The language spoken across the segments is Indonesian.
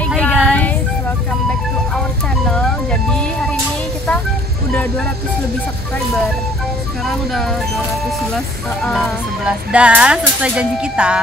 Hai guys, welcome back to our channel. Jadi hari ini kita udah 200 lebih subscriber. Sekarang udah 211 Uh, 11 Dan sesuai janji kita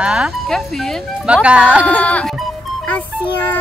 Kevin, Bakal Asia.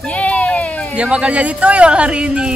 Yeay. Dia bakal jadi tuyul hari ini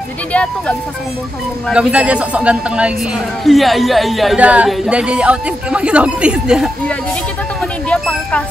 Jadi dia tuh nggak bisa sombong-sombong lagi. Gak bisa dia guys. sok-sok ganteng lagi Iya iya iya Udah, udah jadi autis, makin autis dia Iya, jadi kita temenin dia pangkas.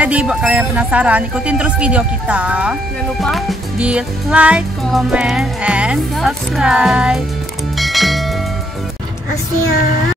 Jadi buat kalian yang penasaran, ikutin terus video kita. Jangan lupa Di like, comment, and subscribe. Asia.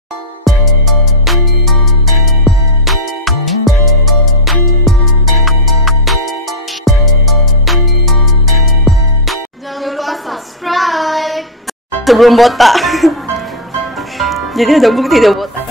Sebelum botak. Jadi ada bukti dia botak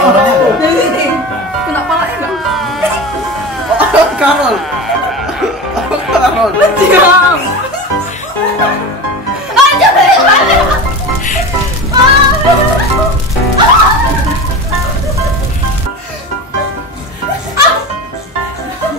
Sini Kena enggak? Karol. Karol. Diam?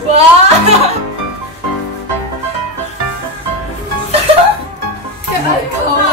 Wah jangan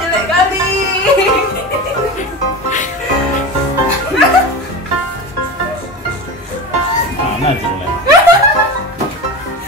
jelek kali?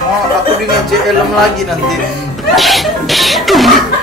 Oh, aku dengan JLM lagi nanti.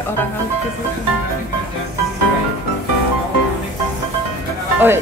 Kayak orang autis itu Oi.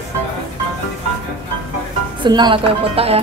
Senang lah kalau kotak ya.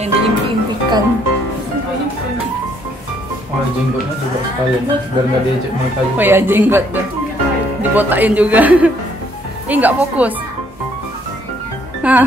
Yang diimpi-impikan. Oh, jenggotnya juga sekalian biar nggak diajak mereka juga. Oh ya jenggot tuh. Dibotakin juga. Ih nggak fokus. Nah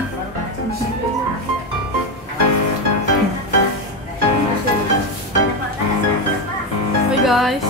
guys,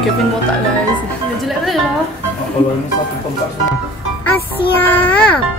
Kevin botak guys ya jelek aja lah. Kalau ini satu tempat semua. Asia.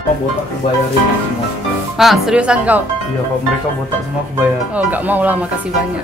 Apa botak aku bayarin semua? Ah seriusan kau? Iya, kalau mereka botak semua aku bayar. Oh nggak mau lah makasih banyak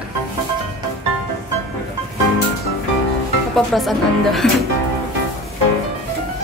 Apa perasaan anda?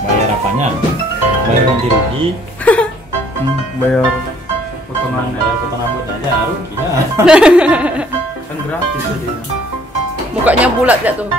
Bayar apanya? Bayar ganti rugi. Hmm, bayar potongan Bayar potong rambut aja rugi ya. kan gratis jadinya. Mukanya bulat ya tuh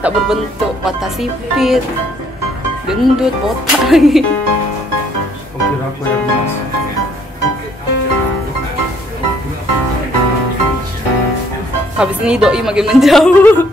Tak berbentuk, patah sipit. Gendut, botak lagi. Kau kira aku yang mas? Habis ini doi makin menjauh.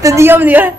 Terdiam dia.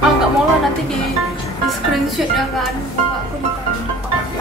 Ah nggak mau lah nanti di, di screenshot ya kan. Aku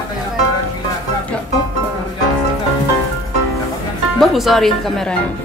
Gak apa-apa. Bagus hari kameranya.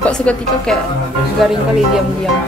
Kok seketika kayak garing kali diam-diam.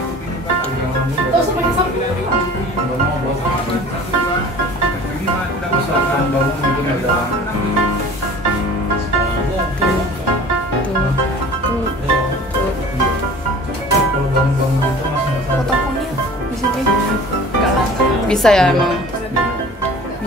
Bisa ya emang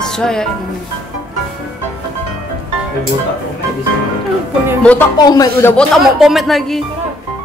Bisa ya emang Eh botak kok di sini. Botak pomade, udah botak mau pomade lagi.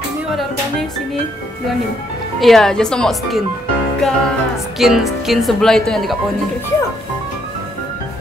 Ini ada rupanya sini. Iya, just mau skin. Skin, skin sebelah itu yang dekat poni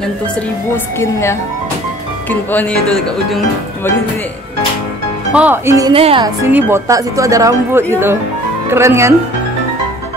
Nyentuh seribu skin ya Skin poni itu dekat ujung. Bagian sini. Oh, ini ini ya, sini botak, situ ada rambut gitu. Keren kan?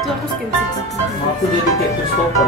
Tuh aku skin. Aku jadi kayak Christopher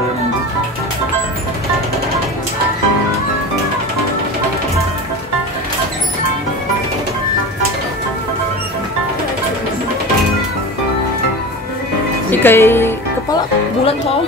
kay kepala bulan tau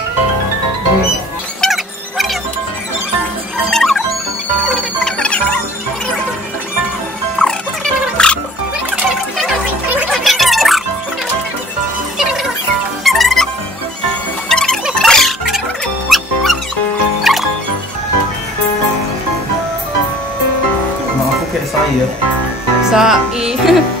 Sa-i.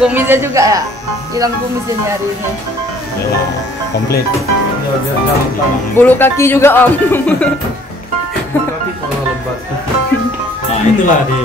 kumisnya juga ya? Hilang kumisnya hari ini. Ya, komplit. Bulu kaki juga om. Tapi kalau lebat. Nah, itulah di.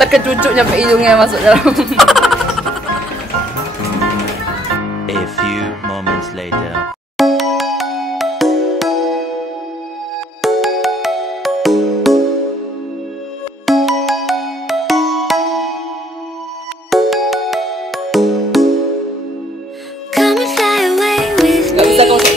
Terkecucuk nyampe hidungnya masuk dalam.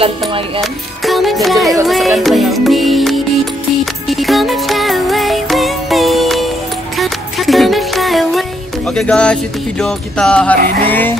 Fly away with Oke guys, itu video kita hari ini.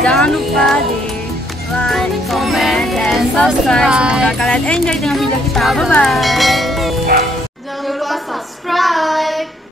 Jangan lupa di like, comment, dan subscribe. Semoga kalian enjoy dengan video kita. Bye bye. Jangan lupa subscribe